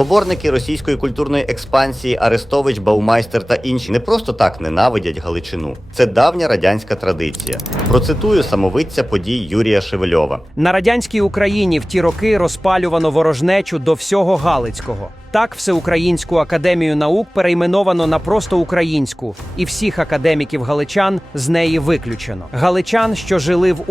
Поборники російської культурної експансії Арестович, Баумайстер та інші не просто так ненавидять Галичину. Це давня радянська традиція. Процитую самовидця подій Юрія Шевельова. На радянській Україні в ті роки розпалювано ворожнечу до всього Галицького. Так, Всеукраїнську академію наук перейменовано на просто українську, і всіх академіків галичан з неї виключено. Галичан, що жили в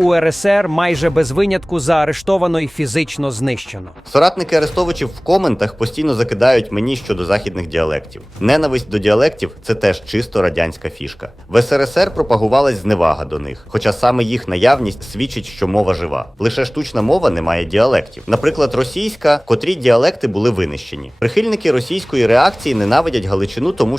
УРСР, майже без винятку заарештовано і фізично знищено. Соратники Арестовичів в коментах постійно закидають мені щодо західних діалектів. Ненависть до діалектів це теж чисто радянська фішка. В СРСР пропагувалась зневага до них, хоча саме їх наявність свідчить, що мова жива. Лише штучна мова не має діалектів. Наприклад, російська, котрі діалекти були винищені. Прихильники російської реакції ненавидять Галичину, тому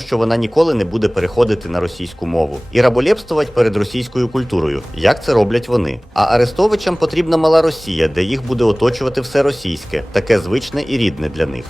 що вона ніколи не буде переходити на російську мову і раболепствувати перед російською культурою, як це роблять вони. А арестовичам потрібна мала Росія, де їх буде оточувати все російське, таке звичне і рідне для них.